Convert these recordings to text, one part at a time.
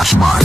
Flashback.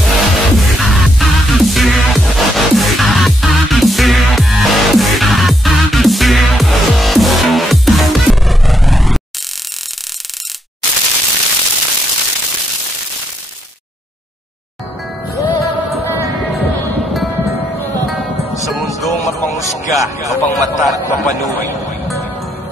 Sa mundong mapangusga, mapangmata at mapanuri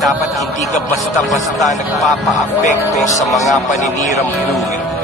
Dapat hindi ka basta-basta nagpapa-apekto sa mga paninirang buhay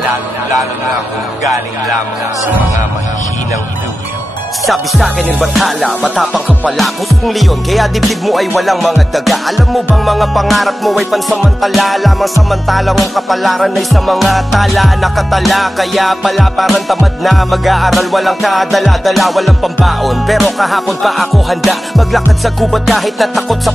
Lalo-lalo na kung galing lamang sa mga mahihinang buhay Sabi sa akin ng bathala, matapang ka pala. Pusong leon, kaya dibdib mo ay walang mga daga. Alam mo bang mga pangarap mo ay pansamantala? Lamang samantalang ang kapalaran ay sa mga tala. Nakatala, kaya pala parang tamad na Mag-aaral, walang kadala-dala, walang pambaon. Pero kahapon pa ako handa. Maglakad sa gubat kahit natakot sa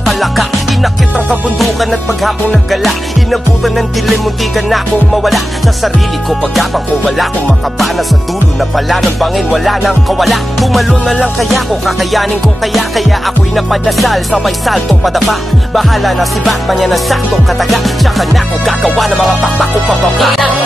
palaka. Inakit ang kabundukan at paghapong naggala Inabutan ng dilim, munti ka na akong mawala. Sa sarili ko, paggapang ko wala Kung makabana. Sa dulo na pala ng bangin Wala nang kawala Bumalo na lang kaya ko, kakayanin ko kaya Kaya ako'y napadasal, sabay salto padapa. Bahala na si Batman yan ang saktong kataga. Tsaka na ako gagawa ng mga pakpak ko pababa